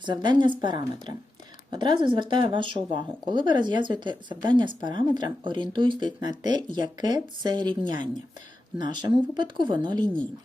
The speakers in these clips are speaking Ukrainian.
Завдання з параметром. Одразу звертаю вашу увагу, коли ви розв'язуєте завдання з параметром, орієнтуйтесь на те, яке це рівняння. В нашому випадку воно лінійне.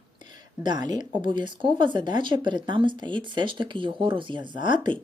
Далі обов'язкова задача перед нами стоїть все ж таки його розв'язати,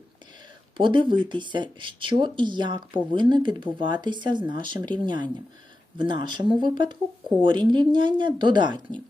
подивитися, що і як повинно відбуватися з нашим рівнянням. В нашому випадку корінь рівняння додатній.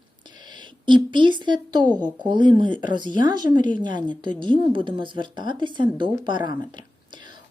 І після того, коли ми розв'яжемо рівняння, тоді ми будемо звертатися до параметра.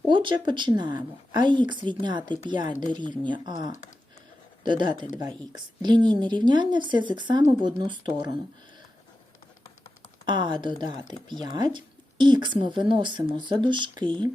Отже, починаємо. АХ відняти 5 дорівнює А додати 2х. Лінійне рівняння все з іксами в одну сторону. А додати 5. Х ми виносимо за дужки.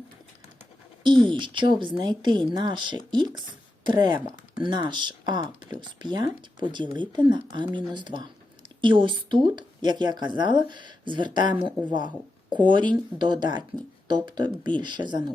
І щоб знайти наше х, треба наш А плюс 5 поділити на А мінус 2. І ось тут, як я казала, звертаємо увагу. Корінь додатній, тобто більше за 0.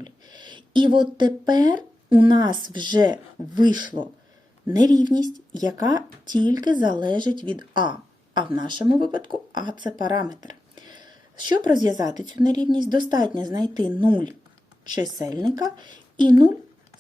І от тепер у нас вже вийшло нерівність, яка тільки залежить від А. А в нашому випадку А це параметр. Щоб розв'язати цю нерівність, достатньо знайти 0 чисельника і 0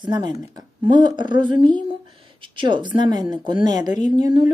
знаменника. Ми розуміємо, що в знаменнику не дорівнює 0,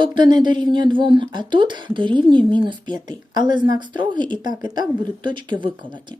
тобто не дорівнює 2, а тут дорівнює мінус 5. Але знак строгий і так, і так будуть точки виколоті.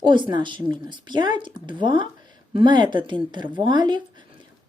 Ось наше мінус 5, 2, метод інтервалів.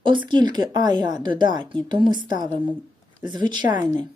Оскільки А і А додатні, то ми ставимо звичайні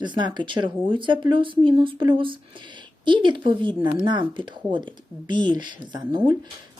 знаки чергуються плюс, мінус, плюс. І, відповідно, нам підходить більше за 0,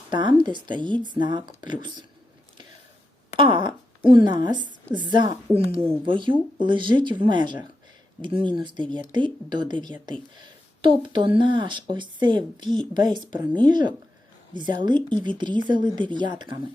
там, де стоїть знак плюс. А у нас за умовою лежить в межах від мінус 9 до 9. Тобто наш ось цей весь проміжок взяли і відрізали дев'ятками.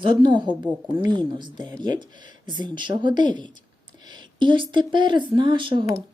З одного боку мінус 9, з іншого 9. І ось тепер з нашого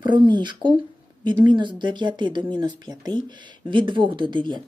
проміжку від мінус 9 до мінус 5, від 2 до 9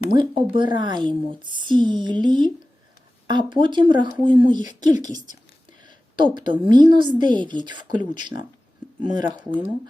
ми обираємо цілі, а потім рахуємо їх кількість. Тобто мінус 9 включно ми рахуємо,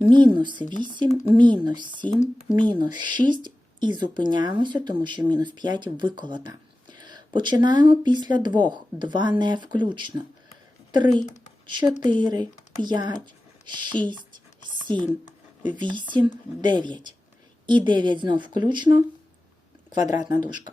мінус 8, мінус 7, мінус 6 і зупиняємося, тому що мінус 5 виколота. Починаємо після 2, 2 не включно. 3, 4, 5, 6, 7, 8, 9. І 9 знов включно, квадратна дужка.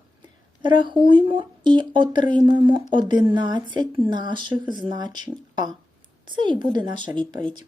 Рахуємо і отримуємо 11 наших значень А. Це і буде наша відповідь.